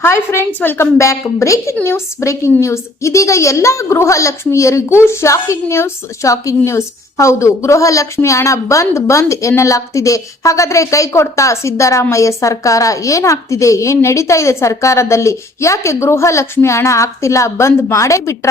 Hi friends welcome back breaking news breaking news ಇದೀಗ ಎಲ್ಲಾ ಗೃಹ ಲಕ್ಷ್ಮಿಯರಿಗೂ ಶಾಕಿಂಗ್ ನ್ಯೂಸ್ ಶಾಕಿಂಗ್ ನ್ಯೂಸ್ ಹೌದು ಗೃಹ ಲಕ್ಷ್ಮಿ ಹಣ ಬಂದ್ ಬಂದ್ ಎನ್ನಲಾಗ್ತಿದೆ. ಹಾಗಾದ್ರೆ ಕೈ ಕೊಡ್ತಾ ಸಿದ್ದರಾಮಯ್ಯ ಸರ್ಕಾರ ಏನಾಗ್ತಿದೆ, ಏನ್ ನಡೀತಾ ಇದೆ ಸರ್ಕಾರದಲ್ಲಿ? ಯಾಕೆ ಗೃಹ ಲಕ್ಷ್ಮಿ ಹಣ ಆಗ್ತಿಲ್ಲ, ಬಂದ್ ಮಾಡೇ ಬಿಟ್ರ?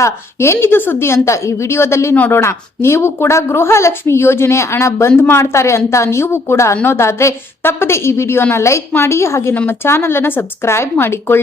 ಏನಿದು ಸುದ್ದಿ ಅಂತ ಈ ವಿಡಿಯೋದಲ್ಲಿ ನೋಡೋಣ. ನೀವು ಕೂಡ ಗೃಹ ಲಕ್ಷ್ಮಿ ಯೋಜನೆ ಹಣ ಬಂದ್ ಮಾಡ್ತಾರೆ ಅಂತ ನೀವು ಕೂಡ ಅನ್ನೋದಾದ್ರೆ ತಪ್ಪದೆ ಈ ವಿಡಿಯೋನ ಲೈಕ್ ಮಾಡಿ ಹಾಗೆ ನಮ್ಮ ಚಾನೆಲ್ ಅನ್ನ ಸಬ್ಸ್ಕ್ರೈಬ್ ಮಾಡಿಕೊಳ್ಳಿ.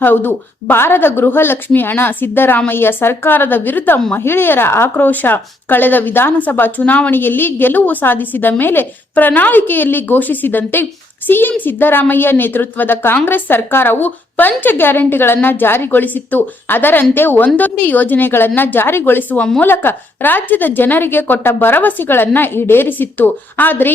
ಹೌದು ಬಾರದ ಗೃಹಲಕ್ಷ್ಮಿ ಹಣ ಸಿದ್ದರಾಮಯ್ಯ ಸರ್ಕಾರದ ವಿರುದ್ಧ ಮಹಿಳೆಯರ ಆಕ್ರೋಶ. ಕಳೆದ ವಿಧಾನಸಭಾ ಚುನಾವಣೆಯಲ್ಲಿ ಗೆಲುವು ಸಾಧಿಸಿದ ಮೇಲೆ ಪ್ರಣಾಳಿಕೆಯಲ್ಲಿ ಘೋಷಿಸಿದಂತೆ ಸಿಎಂ ಸಿದ್ದರಾಮಯ್ಯ ನೇತೃತ್ವದ ಕಾಂಗ್ರೆಸ್ ಸರ್ಕಾರವು ಪಂಚ ಗ್ಯಾರಂಟಿಗಳನ್ನು ಜಾರಿಗೊಳಿಸಿತ್ತು. ಅದರಂತೆ ಒಂದೊಂದೇ ಯೋಜನೆಗಳನ್ನ ಜಾರಿಗೊಳಿಸುವ ಮೂಲಕ ರಾಜ್ಯದ ಜನರಿಗೆ ಕೊಟ್ಟ ಭರವಸೆಗಳನ್ನ ಈಡೇರಿಸಿತ್ತು. ಆದರೆ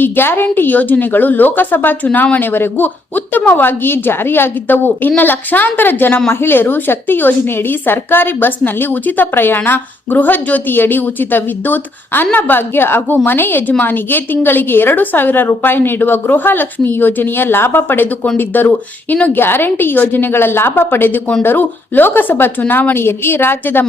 ಈ ಗ್ಯಾರಂಟಿ ಯೋಜನೆಗಳು ಲೋಕಸಭಾ ಚುನಾವಣೆವರೆಗೂ ಉತ್ತಮವಾಗಿ ಜಾರಿಯಾಗಿದ್ದವು. ಇನ್ನು ಲಕ್ಷಾಂತರ ಜನ ಮಹಿಳೆಯರು ಶಕ್ತಿ ಯೋಜನೆಯಡಿ ಸರ್ಕಾರಿ ಬಸ್ನಲ್ಲಿ ಉಚಿತ ಪ್ರಯಾಣ ಗೃಹ ಜ್ಯೋತಿಯಡಿ ಉಚಿತ ವಿದ್ಯುತ್, ಅನ್ನಭಾಗ್ಯ ಹಾಗೂ ಮನೆ ಯಜಮಾನಿಗೆ ತಿಂಗಳಿಗೆ ಎರಡು ಸಾವಿರ ರೂಪಾಯಿ ನೀಡುವ ಗೃಹಲಕ್ಷ್ಮಿ ಯೋಜನೆಯ ಲಾಭ ಪಡೆದುಕೊಂಡಿದ್ದರು. ಇನ್ನು ಗ್ಯಾರಂಟಿ ಯೋಜನೆಗಳ ಲಾಭ ಪಡೆದುಕೊಂಡರೂ ಲೋಕಸಭಾ ಚುನಾವಣೆಯಲ್ಲಿ ರಾಜ್ಯದ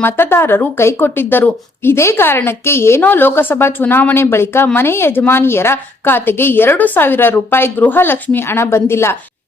ಮತದಾರರು ಕೈಕೊಟ್ಟಿದ್ದರು. ಇದೇ ಕಾರಣಕ್ಕೆ ಏನೋ ಲೋಕಸಭಾ ಚುನಾವಣೆ ಬಳಿಕ ಮನೆ ಯಜಮಾನಿಯರ ಖಾತೆಗೆ ಎರಡು ಸಾವಿರ ರೂಪಾಯಿ ಗೃಹಲಕ್ಷ್ಮಿ ಹಣ ಬಂದಿಲ್ಲ.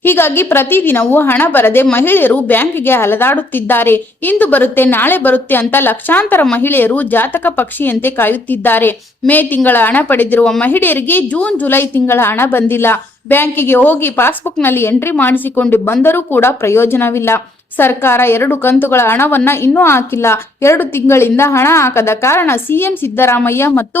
ಹೀಗಾಗಿ ಪ್ರತಿದಿನವೂ ಹಣ ಬರದೆ ಮಹಿಳೆಯರು ಬ್ಯಾಂಕ್ಗೆ ಅಲದಾಡುತ್ತಿದ್ದಾರೆ. ಇಂದು ಬರುತ್ತೆ, ನಾಳೆ ಬರುತ್ತೆ ಅಂತ ಲಕ್ಷಾಂತರ ಮಹಿಳೆಯರು ಜಾತಕ ಪಕ್ಷಿಯಂತೆ ಕಾಯುತ್ತಿದ್ದಾರೆ. ಮೇ ತಿಂಗಳ ಹಣ ಪಡೆದಿರುವ ಮಹಿಳೆಯರಿಗೆ ಜೂನ್, ಜುಲೈ ತಿಂಗಳ ಹಣ ಬಂದಿಲ್ಲ. ಬ್ಯಾಂಕಿಗೆ ಹೋಗಿ ಪಾಸ್ಬುಕ್ನಲ್ಲಿ ಎಂಟ್ರಿ ಮಾಡಿಸಿಕೊಂಡು ಬಂದರೂ ಕೂಡ ಪ್ರಯೋಜನವಿಲ್ಲ. ಸರ್ಕಾರ ಎರಡು ಕಂತುಗಳ ಹಣವನ್ನ ಇನ್ನೂ ಹಾಕಿಲ್ಲ. ಎರಡು ತಿಂಗಳಿಂದ ಹಣ ಹಾಕದ ಕಾರಣ ಸಿಎಂ ಸಿದ್ದರಾಮಯ್ಯ ಮತ್ತು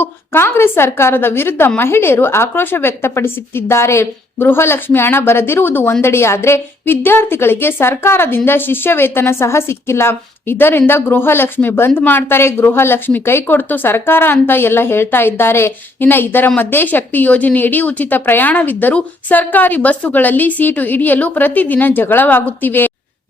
ಕಾಂಗ್ರೆಸ್ ಸರ್ಕಾರದ ವಿರುದ್ಧ ಮಹಿಳೆಯರು ಆಕ್ರೋಶ ವ್ಯಕ್ತಪಡಿಸುತ್ತಿದ್ದಾರೆ. ಗೃಹಲಕ್ಷ್ಮಿ ಹಣ ಬರದಿರುವುದು ಒಂದೆಡೆಯಾದ್ರೆ ವಿದ್ಯಾರ್ಥಿಗಳಿಗೆ ಸರ್ಕಾರದಿಂದ ಶಿಷ್ಯ ವೇತನ ಸಹ ಸಿಕ್ಕಿಲ್ಲ. ಇದರಿಂದ ಗೃಹಲಕ್ಷ್ಮಿ ಬಂದ್ ಮಾಡ್ತಾರೆ, ಗೃಹಲಕ್ಷ್ಮಿ ಕೈ ಕೊಡ್ತು ಸರ್ಕಾರ ಅಂತ ಎಲ್ಲ ಹೇಳ್ತಾ ಇದ್ದಾರೆ. ಇನ್ನ ಇದರ ಮಧ್ಯೆ ಶಕ್ತಿ ಯೋಜನೆಯಡಿ ಉಚಿತ ಪ್ರಯಾಣವಿದ್ದರೂ ಸರ್ಕಾರಿ ಬಸ್ಸುಗಳಲ್ಲಿ ಸೀಟು ಹಿಡಿಯಲು ಪ್ರತಿದಿನ ಜಗಳವಾಗುತ್ತಿವೆ.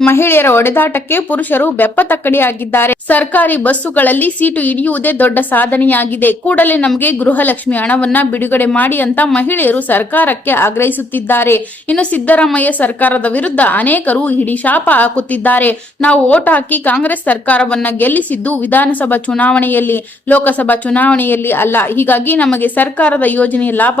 ಮಹಿಳೆಯರ ಒಡೆದಾಟಕ್ಕೆ ಪುರುಷರು ಬೆಪ್ಪ ತಕ್ಕಡಿಯಾಗಿದ್ದಾರೆ ಸರ್ಕಾರಿ ಬಸ್ಸುಗಳಲ್ಲಿ ಸೀಟು ಹಿಡಿಯುವುದೇ ದೊಡ್ಡ ಸಾಧನೆಯಾಗಿದೆ. ಕೂಡಲೇ ನಮಗೆ ಗೃಹಲಕ್ಷ್ಮಿ ಹಣವನ್ನ ಬಿಡುಗಡೆ ಮಾಡಿ ಅಂತ ಮಹಿಳೆಯರು ಸರ್ಕಾರಕ್ಕೆ ಆಗ್ರಹಿಸುತ್ತಿದ್ದಾರೆ. ಇನ್ನು ಸಿದ್ದರಾಮಯ್ಯ ಸರ್ಕಾರದ ವಿರುದ್ಧ ಅನೇಕರು ಹಿಡಿಶಾಪ ಹಾಕುತ್ತಿದ್ದಾರೆ. ನಾವು ಓಟ್ ಹಾಕಿ ಕಾಂಗ್ರೆಸ್ ಸರ್ಕಾರವನ್ನ ಗೆಲ್ಲಿಸಿದ್ದು ವಿಧಾನಸಭಾ ಚುನಾವಣೆಯಲ್ಲಿ. ಲೋಕಸಭಾ ಚುನಾವಣೆಯಲ್ಲಿ ಅಲ್ಲ. ಹೀಗಾಗಿ ನಮಗೆ ಸರ್ಕಾರದ ಯೋಜನೆಯ ಲಾಭ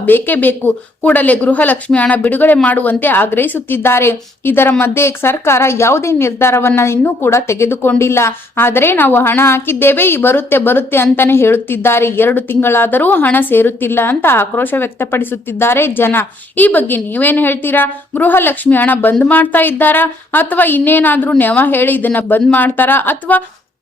ಬೇಕೇ ಬೇಕು. ಕೂಡಲೇ ಗೃಹಲಕ್ಷ್ಮಿ ಹಣ ಬಿಡುಗಡೆ ಮಾಡುವಂತೆ ಆಗ್ರಹಿಸುತ್ತಿದ್ದಾರೆ. ಇದರ ಮಧ್ಯೆ ಸರ್ಕಾರ ಯಾವುದೇ ನಿರ್ಧಾರವನ್ನ ಇನ್ನೂ ಕೂಡ ತೆಗೆದುಕೊಂಡಿಲ್ಲ. ಆದರೆ ನಾವು ಹಣ ಹಾಕಿದ್ದೇವೆ ಬರುತ್ತೆ ಬರುತ್ತೆ ಅಂತಾನೆ ಹೇಳುತ್ತಿದ್ದಾರೆ. ಎರಡು ತಿಂಗಳಾದರೂ ಹಣ ಸೇರುತ್ತಿಲ್ಲ ಅಂತ ಆಕ್ರೋಶ ವ್ಯಕ್ತಪಡಿಸುತ್ತಿದ್ದಾರೆ ಜನ. ಈ ಬಗ್ಗೆ ನೀವೇನು ಹೇಳ್ತೀರಾ? ಗೃಹಲಕ್ಷ್ಮಿ ಹಣ ಬಂದ್ ಮಾಡ್ತಾ ಇದ್ದಾರಾ? ಅಥವಾ ಇನ್ನೇನಾದ್ರೂ ನೆವ ಹೇಳಿ ಇದನ್ನ ಬಂದ್ ಮಾಡ್ತಾರಾ? ಅಥವಾ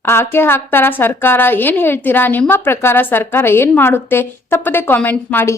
ಆಕೆ ಹಾಕ್ತಾರಾ ಸರ್ಕಾರ? ಏನ್ ಹೇಳ್ತೀರಾ? ನಿಮ್ಮ ಪ್ರಕಾರ ಸರ್ಕಾರ ಏನ್ ಮಾಡುತ್ತೆ? ತಪ್ಪದೆ ಕಾಮೆಂಟ್ ಮಾಡಿ.